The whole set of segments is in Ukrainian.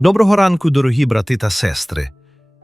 Доброго ранку, дорогі брати та сестри.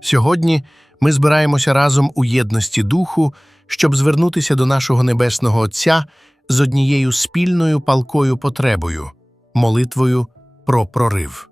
Сьогодні ми збираємося разом у єдності духу, щоб звернутися до нашого Небесного Отця з однією спільною палкою потребою молитвою про прорив.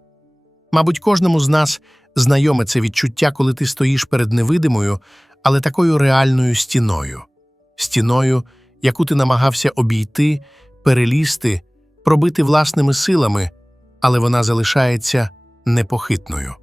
Мабуть, кожному з нас знайоме це відчуття, коли ти стоїш перед невидимою, але такою реальною стіною, стіною, яку ти намагався обійти, перелізти, пробити власними силами, але вона залишається непохитною.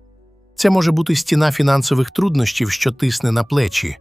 Це може бути стіна фінансових труднощів, що тисне на плечі,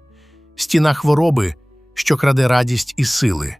стіна хвороби, що краде радість і сили,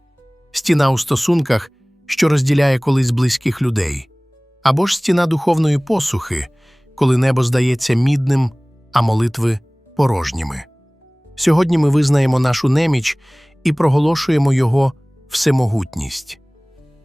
стіна у стосунках, що розділяє колись близьких людей, або ж стіна духовної посухи, коли небо здається мідним, а молитви порожніми. Сьогодні ми визнаємо нашу неміч і проголошуємо Його всемогутність.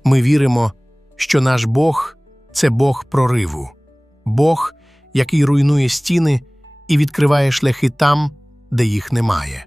Ми віримо, що наш Бог це Бог прориву, Бог, який руйнує стіни і відкриває шляхи там, де їх немає.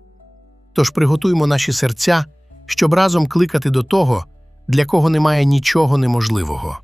Тож приготуймо наші серця, щоб разом кликати до того, для кого немає нічого неможливого.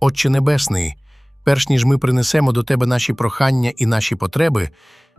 Отче Небесний, перш ніж ми принесемо до Тебе наші прохання і наші потреби,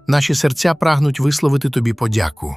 наші серця прагнуть висловити Тобі подяку.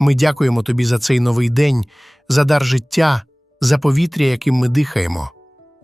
Ми дякуємо Тобі за цей новий день, за дар життя, за повітря, яким ми дихаємо.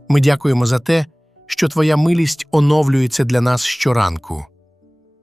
Ми дякуємо за те, що Твоя милість оновлюється для нас щоранку.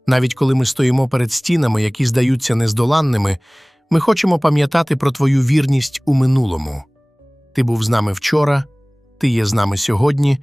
Навіть коли ми стоїмо перед стінами, які здаються нездоланними, ми хочемо пам'ятати про Твою вірність у минулому. Ти був з нами вчора, Ти є з нами сьогодні,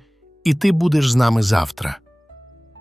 і Ти будеш з нами завтра.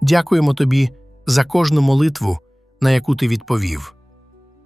Дякуємо Тобі за кожну молитву, на яку Ти відповів.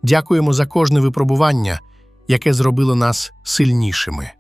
Дякуємо за кожне випробування, яке зробило нас сильнішими.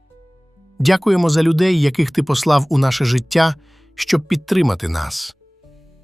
Дякуємо за людей, яких ти послав у наше життя, щоб підтримати нас.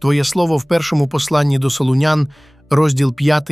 Твоє слово в першому посланні до Солунян, розділ 5,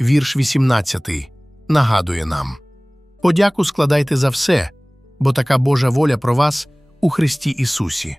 вірш 18, нагадує нам: Подяку складайте за все, бо така Божа воля про вас у Христі Ісусі.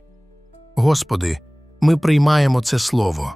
Господи, ми приймаємо це Слово.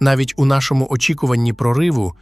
Навіть у нашому очікуванні прориву,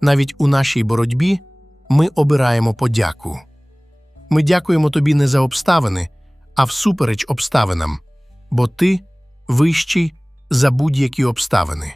навіть у нашій боротьбі ми обираємо подяку. Ми дякуємо тобі не за обставини, а всупереч обставинам, бо ти вищий за будь-які обставини.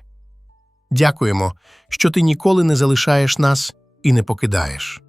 Дякуємо, що ти ніколи не залишаєш нас і не покидаєш.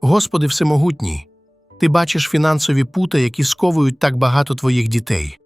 Господи Всемогутній, ти бачиш фінансові пута, які сковують так багато твоїх дітей.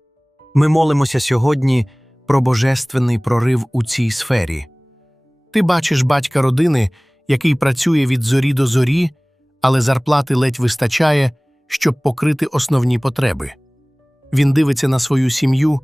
Ми молимося сьогодні про божественний прорив у цій сфері. Ти бачиш батька родини, який працює від зорі до зорі, але зарплати ледь вистачає, щоб покрити основні потреби. Він дивиться на свою сім'ю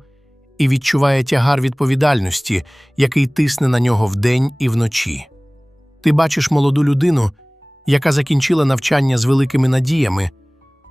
і відчуває тягар відповідальності, який тисне на нього вдень і вночі. Ти бачиш молоду людину, яка закінчила навчання з великими надіями,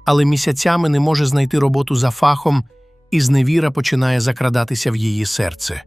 але місяцями не може знайти роботу за фахом, і зневіра починає закрадатися в її серце.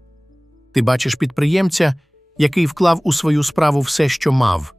Ти бачиш підприємця, який вклав у свою справу все, що мав,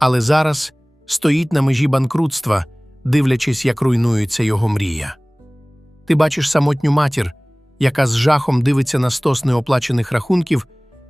але зараз стоїть на межі банкрутства, дивлячись, як руйнується його мрія. Ти бачиш самотню матір, яка з жахом дивиться на стос неоплачених рахунків,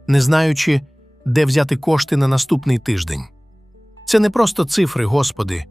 не знаючи, де взяти кошти на наступний тиждень. Це не просто цифри, Господи,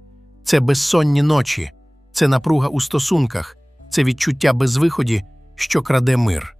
це безсонні ночі, це напруга у стосунках, це відчуття безвиході, що краде мир.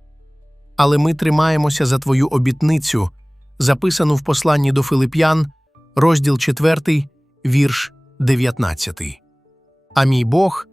Але ми тримаємося за Твою обітницю, записану в посланні до Филип'ян, розділ 4, вірш 19. А мій Бог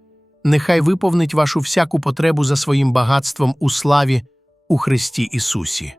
нехай виповнить вашу всяку потребу за своїм багатством у славі у Христі Ісусі.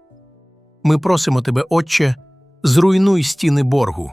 Ми просимо Тебе, Отче, зруйнуй стіни боргу,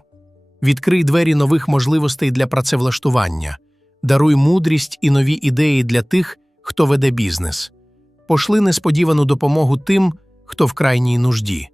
відкрий двері нових можливостей для працевлаштування, даруй мудрість і нові ідеї для тих, хто веде бізнес, пошли несподівану допомогу тим, хто в крайній нужді.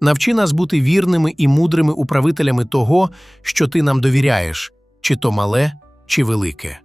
Навчи нас бути вірними і мудрими управителями того, що ти нам довіряєш, чи то мале, чи велике.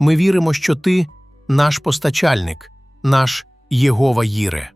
Ми віримо, що ти наш постачальник, наш Єгова Їре.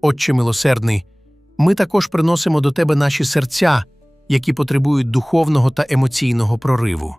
Отче милосердний, ми також приносимо до тебе наші серця, які потребують духовного та емоційного прориву.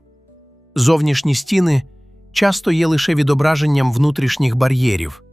Зовнішні стіни часто є лише відображенням внутрішніх бар'єрів.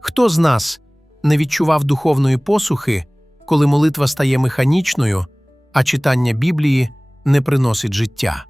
Хто з нас не відчував духовної посухи, коли молитва стає механічною, а читання Біблії не приносить життя?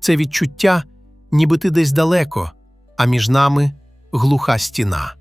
Це відчуття, ніби ти десь далеко, а між нами глуха стіна.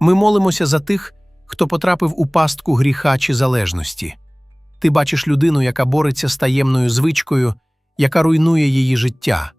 Ми молимося за тих, хто потрапив у пастку гріха чи залежності. Ти бачиш людину, яка бореться з таємною звичкою, яка руйнує її життя.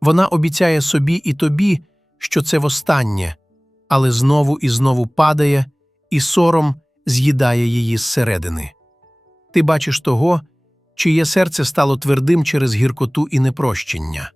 Вона обіцяє собі і тобі, що це востаннє, але знову і знову падає, і сором з'їдає її зсередини. Ти бачиш того, чиє серце стало твердим через гіркоту і непрощення.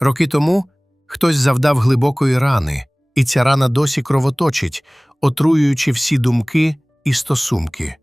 Роки тому хтось завдав глибокої рани, і ця рана досі кровоточить, отруюючи всі думки і стосунки.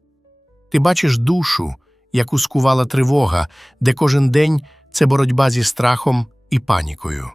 Ти бачиш душу, яку скувала тривога, де кожен день це боротьба зі страхом і панікою.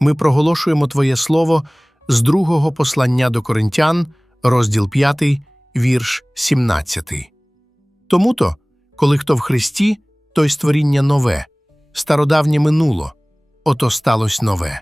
Ми проголошуємо Твоє Слово з другого послання до Коринтян, розділ 5, вірш 17. Тому-то, коли хто в Христі, той створіння нове, стародавнє минуло, ото сталося нове.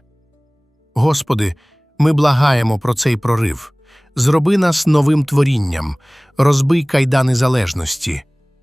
Господи, ми благаємо про цей прорив. Зроби нас новим творінням, розбий кайдани залежності,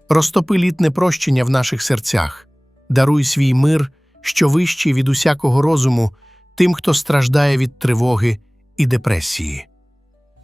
розтопи літ непрощення в наших серцях, даруй свій мир, що вищий від усякого розуму, тим, хто страждає від тривоги і депресії.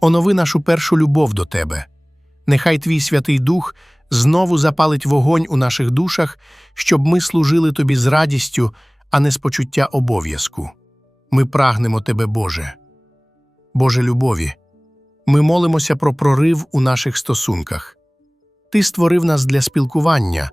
Онови нашу першу любов до Тебе. Нехай Твій Святий Дух знову запалить вогонь у наших душах, щоб ми служили Тобі з радістю, а не з почуття обов'язку. Ми прагнемо Тебе, Боже. Боже любові, ми молимося про прорив у наших стосунках. Ти створив нас для спілкування,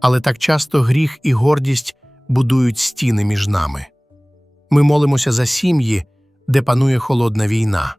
але так часто гріх і гордість будують стіни між нами. Ми молимося за сім'ї, де панує холодна війна.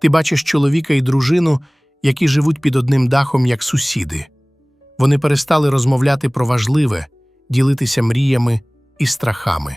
Ти бачиш чоловіка і дружину, які живуть під одним дахом як сусіди. Вони перестали розмовляти про важливе, ділитися мріями і страхами.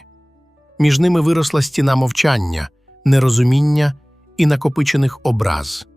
Між ними виросла стіна мовчання, нерозуміння і накопичених образ.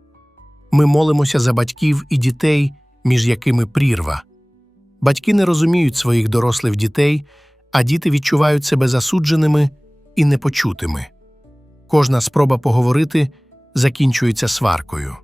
Ми молимося за батьків і дітей, між якими прірва. Батьки не розуміють своїх дорослих дітей, а діти відчувають себе засудженими і непочутими. Кожна спроба поговорити закінчується сваркою.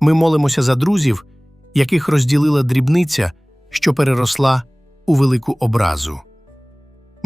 Ми молимося за друзів, яких розділила дрібниця, що переросла у велику образу.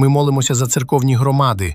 Ми молимося за церковні громади,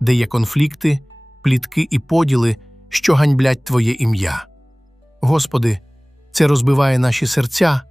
де є конфлікти, плітки і поділи, що ганьблять Твоє ім'я. Господи, це розбиває наші серця,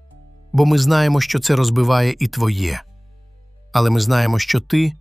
бо ми знаємо, що це розбиває і Твоє. Але ми знаємо, що Ти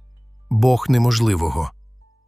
Бог неможливого.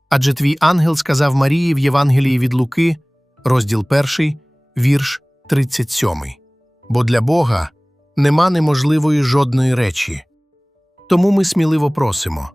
Адже твій ангел сказав Марії в Євангелії від Луки, розділ 1, вірш 37. Бо для Бога нема неможливої жодної речі. Тому ми сміливо просимо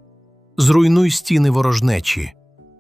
зруйнуй стіни ворожнечі,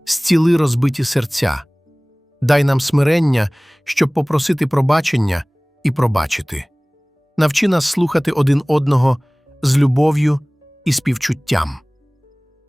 зціли розбиті серця, дай нам смирення, щоб попросити пробачення і пробачити. Навчи нас слухати один одного з любов'ю і співчуттям.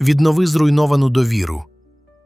Віднови зруйновану довіру,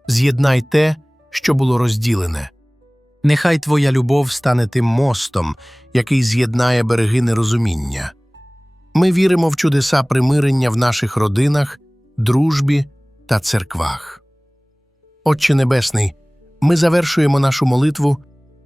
з'єднай те, що було розділене. Нехай твоя любов стане тим мостом, який з'єднає береги нерозуміння. Ми віримо в чудеса примирення в наших родинах, дружбі та церквах. Отче Небесний, ми завершуємо нашу молитву,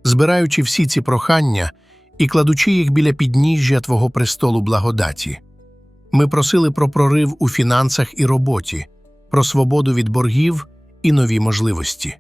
збираючи всі ці прохання і кладучи їх біля підніжжя Твого престолу благодаті. Ми просили про прорив у фінансах і роботі, про свободу від боргів і нові можливості.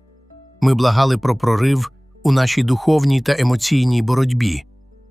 Ми благали про прорив у нашій духовній та емоційній боротьбі,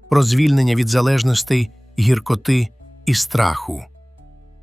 про звільнення від залежностей, гіркоти і страху.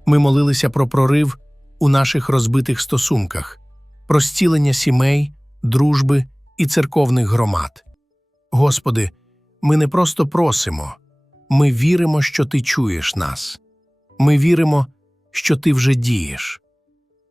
Ми молилися про прорив у наших розбитих стосунках, про зцілення сімей, дружби і церковних громад. Господи, ми не просто просимо, ми віримо, що Ти чуєш нас. Ми віримо, що Ти вже дієш.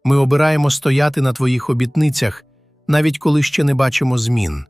Ми обираємо стояти на Твоїх обітницях, навіть коли ще не бачимо змін.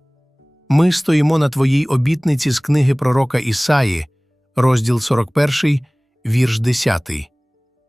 Ми стоїмо на Твоїй обітниці з книги пророка Ісаї, розділ 41, вірш 10.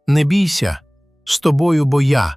Не бійся, з тобою бо я,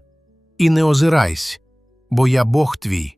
і не озирайсь, бо я Бог твій.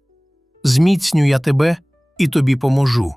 Зміцню я тебе і тобі поможу,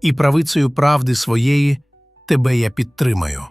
і правицею правди своєї тебе я підтримаю.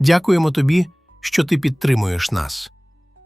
Дякуємо тобі, що ти підтримуєш нас.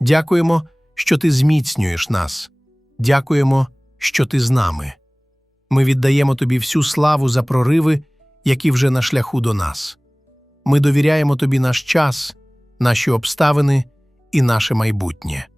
Дякуємо, що ти зміцнюєш нас. Дякуємо, що ти з нами. Ми віддаємо тобі всю славу за прориви, які вже на шляху до нас. Ми довіряємо тобі наш час, наші обставини і наше майбутнє.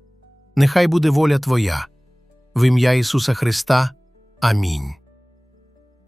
Нехай буде воля Твоя. В ім'я Ісуса Христа. Амінь.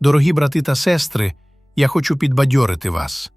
Дорогі брати та сестри, я хочу підбадьорити вас.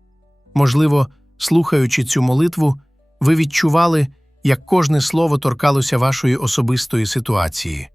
Можливо, слухаючи цю молитву, ви відчували, як кожне слово торкалося вашої особистої ситуації.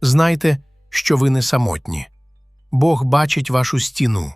Знайте, що ви не самотні. Бог бачить вашу стіну.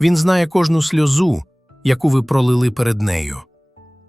Він знає кожну сльозу, яку ви пролили перед нею.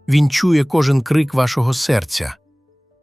Він чує кожен крик вашого серця.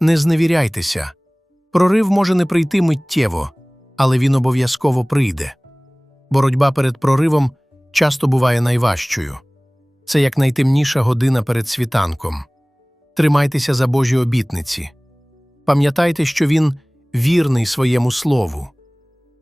Не зневіряйтеся. Прорив може не прийти миттєво, але він обов'язково прийде. Боротьба перед проривом часто буває найважчою. Це як найтемніша година перед світанком. Тримайтеся за Божі обітниці. Пам'ятайте, що Він вірний своєму слову.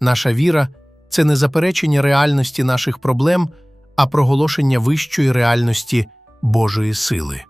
Наша віра це не заперечення реальності наших проблем, а проголошення вищої реальності Божої сили.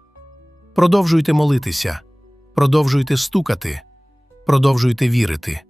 Продовжуйте молитися, продовжуйте стукати, продовжуйте вірити.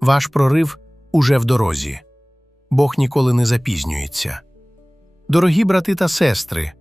Ваш прорив уже в дорозі. Бог ніколи не запізнюється. Дорогі брати та сестри,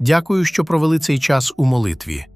дякую, що провели цей час у молитві.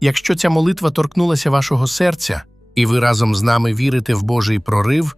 Якщо ця молитва торкнулася вашого серця, і ви разом з нами вірите в Божий прорив,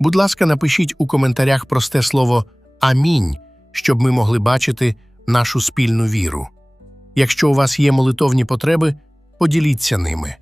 будь ласка, напишіть у коментарях просте слово Амінь, щоб ми могли бачити нашу спільну віру. Якщо у вас є молитовні потреби, поділіться ними.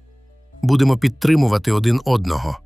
Будемо підтримувати один одного.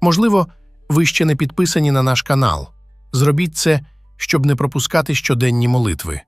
Можливо, ви ще не підписані на наш канал. Зробіть це, щоб не пропускати щоденні молитви.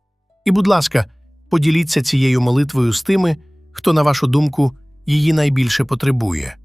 І, будь ласка, поділіться цією молитвою з тими, хто, на вашу думку, її найбільше потребує.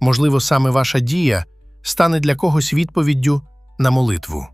Можливо, саме ваша дія стане для когось відповіддю на молитву.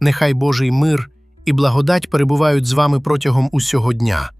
Нехай Божий мир і благодать перебувають з вами протягом усього дня.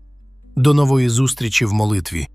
До нової зустрічі в молитві.